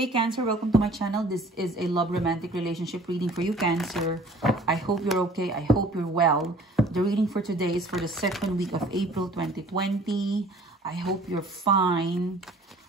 Hey Cancer, welcome to my channel. This is a love romantic relationship reading for you Cancer. I hope you're okay. I hope you're well. The reading for today is for the second week of April 2020. I hope you're fine.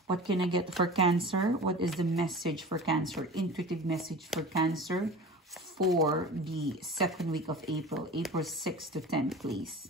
What can I get for Cancer? What is the message for Cancer? Intuitive message for Cancer for the second week of April. April 6 to 10, please.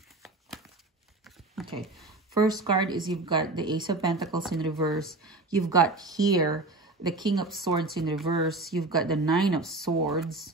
Okay. First card is you've got the Ace of Pentacles in reverse. You've got here the King of Swords in reverse. You've got the Nine of Swords.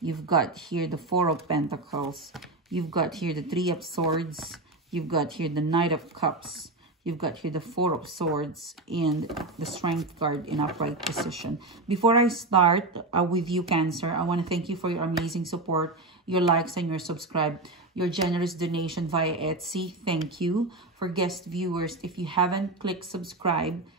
You've got here the Four of Pentacles. You've got here the Three of Swords. You've got here the Knight of Cups. You've got here the Four of Swords and the Strength card in upright position. Before I start uh, with you, Cancer, I want to thank you for your amazing support, your likes, and your subscribe, your generous donation via Etsy. Thank you. For guest viewers, if you haven't clicked subscribe,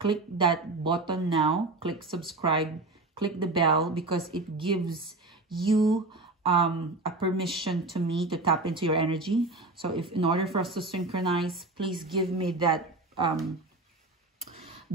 click that button now click subscribe click the bell because it gives you um, a permission to me to tap into your energy. So if in order for us to synchronize please give me that um,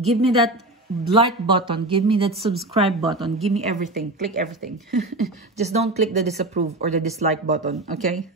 give me that like button give me that subscribe button give me everything click everything. Just don't click the disapprove or the dislike button okay?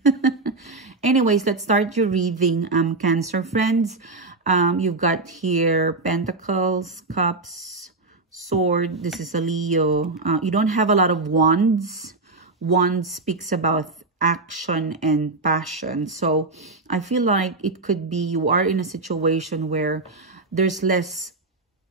Anyways let's start your reading um cancer friends um, you've got here Pentacles, Cups, Sword. This is a Leo. Uh, you don't have a lot of wands. Wands speaks about action and passion. So I feel like it could be you are in a situation where there's less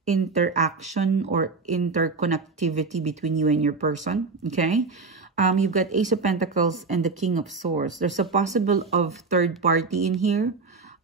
interaction or interconnectivity between you and your person. Okay. Um, you've got Ace of Pentacles and the King of Swords. There's a possible of third party in here.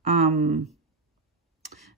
Um,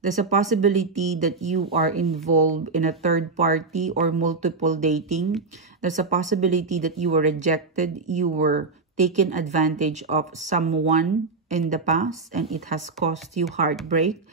there's a possibility that you are involved in a third party or multiple dating. There's a possibility that you were rejected, you were taken advantage of someone in the past and it has caused you heartbreak.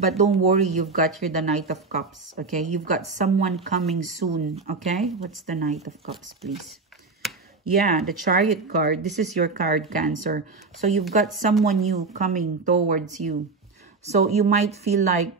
But don't worry, you've got here the Knight of Cups, okay? You've got someone coming soon, okay? What's the Knight of Cups, please? Yeah, the Chariot card. This is your card, Cancer. So you've got someone new coming towards you. So you might feel like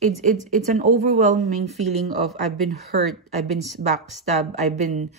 it's it's it's an overwhelming feeling of I've been hurt, I've been backstabbed, I've been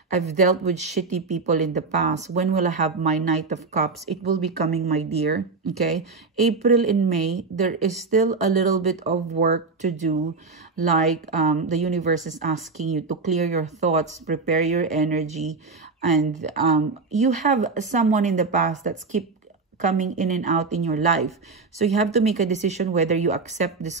I've dealt with shitty people in the past. When will I have my Knight of Cups? It will be coming, my dear. Okay. April and May, there is still a little bit of work to do. Like um, the universe is asking you to clear your thoughts, prepare your energy. And um, you have someone in the past that's keep coming in and out in your life. So you have to make a decision whether you accept this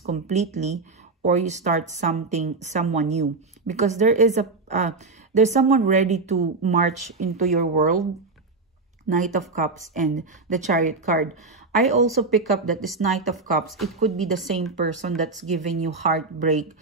completely or you start something, someone new. Because there is a, uh, there's someone ready to march into your world. Knight of Cups and the Chariot card. I also pick up that this Knight of Cups, it could be the same person that's giving you heartbreak,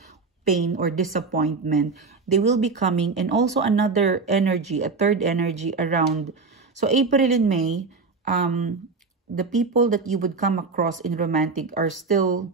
pain, or disappointment. They will be coming and also another energy, a third energy around. So April and May, um, the people that you would come across in romantic are still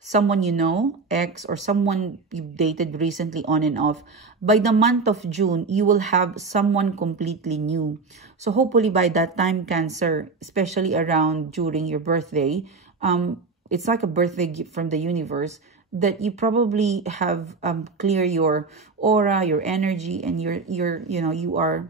someone you know, ex, or someone you've dated recently on and off. By the month of June, you will have someone completely new. So hopefully by that time, Cancer, especially around during your birthday, um, it's like a birthday gift from the universe that you probably have um, clear your aura, your energy, and your, your, you know, you are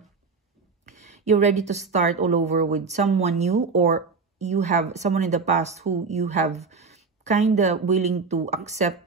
you're ready to start all over with someone new or you have someone in the past who you have kind of willing to accept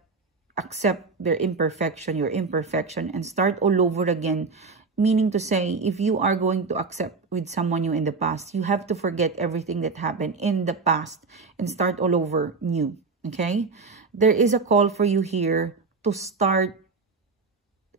accept their imperfection your imperfection and start all over again. Meaning to say if you are going to accept with someone new in the past you have to forget everything that happened in the past and start all over new okay? There is a call for you here to start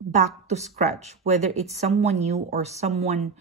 back to scratch whether it's someone new or someone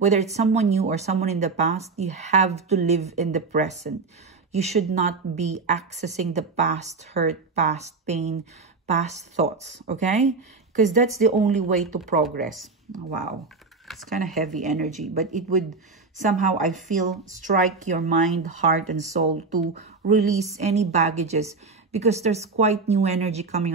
whether it's someone new or someone in the past, you have to live in the present. You should not be accessing the past hurt, past pain, past thoughts, okay? Because that's the only way to progress. Wow, it's kind of heavy energy, but it would somehow, I feel, strike your mind, heart, and soul to release any baggages because there's quite new energy coming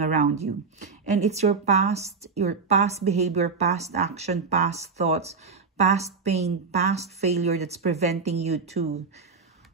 around you. And it's your past, your past behavior, past action, past thoughts past pain, past failure that's preventing you to,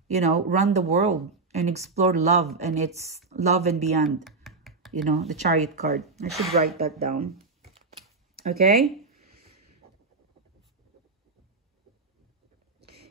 you know, run the world and explore love and it's love and beyond. you know, the chariot card. I should write that down. Okay?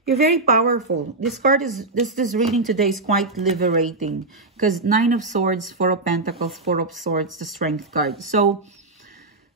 You're very powerful. This card is, this, this reading today is quite liberating. Because Nine of Swords, Four of Pentacles, Four of Swords, the Strength card. So,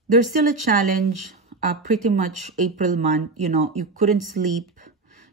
there's still a challenge. Uh, pretty much April month, you know, you couldn't sleep.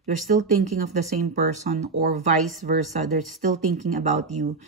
You're still thinking of the same person or vice versa. They're still thinking about you.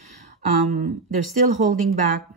Um, they're still holding back.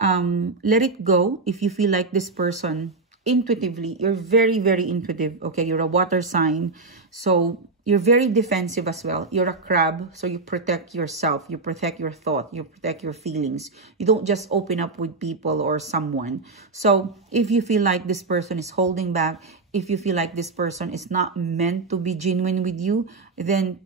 Um, let it go if you feel like this person intuitively, you're very, very intuitive. Okay, you're a water sign. So you're very defensive as well. You're a crab, so you protect yourself. You protect your thought. You protect your feelings. You don't just open up with people or someone. So if you feel like this person is holding back, if you feel like this person is not meant to be genuine with you, then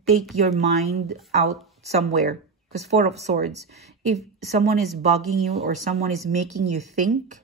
take your mind out somewhere. Because Four of Swords, if someone is bugging you or someone is making you think,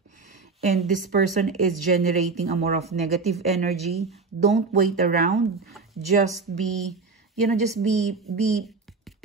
and this person is generating a more of negative energy don't wait around just be you know just be be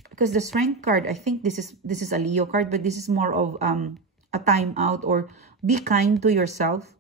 because the strength card i think this is this is a leo card but this is more of um a timeout or be kind to yourself.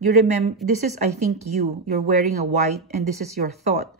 You remember this is i think you. You're wearing a white and this is your thought.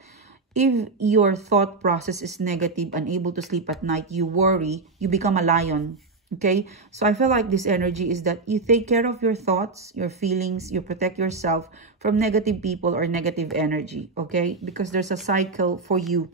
If your thought process is negative unable to sleep at night you worry you become a lion okay? So i feel like this energy is that you take care of your thoughts your feelings you protect yourself from negative people or negative energy okay? Because there's a cycle for you.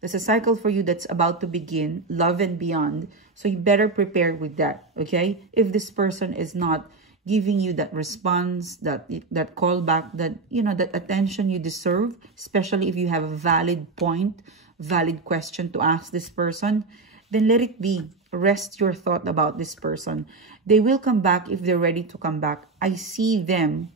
There's a cycle for you that's about to begin love and beyond. So you better prepare with that okay? If this person is not giving you that response that that call back that you know that attention you deserve especially if you have a valid point valid question to ask this person then let it be rest your thought about this person. They will come back if they're ready to come back. I see them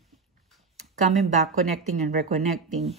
coming back, connecting and reconnecting.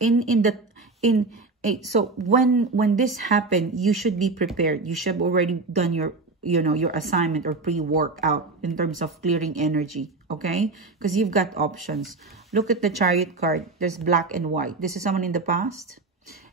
In in the in eh, so when when this happened, you should be prepared. You should have already done your you know your assignment or pre-workout in terms of clearing energy okay because you've got options look at the chariot card there's black and white this is someone in the past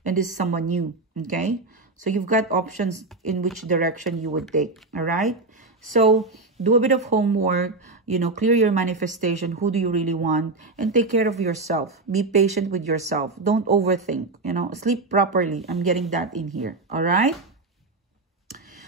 and this is someone new okay so you've got options in which direction you would take. All right. So do a bit of homework, you know, clear your manifestation. Who do you really want? And take care of yourself. Be patient with yourself. Don't overthink, you know, sleep properly. I'm getting that in here. All right.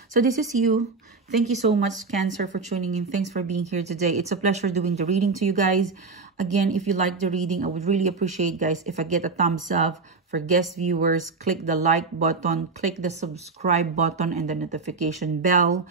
So this is you. Thank you so much, Cancer, for tuning in. Thanks for being here today. It's a pleasure doing the reading to you guys. Again, if you like the reading, I would really appreciate, guys, if I get a thumbs up, for guest viewers, click the like button, click the subscribe button and the notification bell.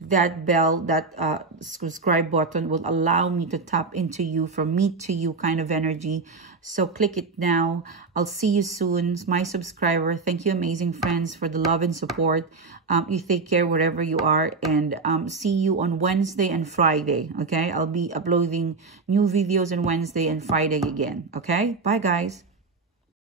That bell, that uh, subscribe button will allow me to tap into you from me to you kind of energy. So click it now. I'll see you soon. My subscriber, thank you amazing friends for the love and support. Um, you take care wherever you are and um, see you on Wednesday and Friday. Okay, I'll be uploading new videos on Wednesday and Friday again. Okay, bye guys.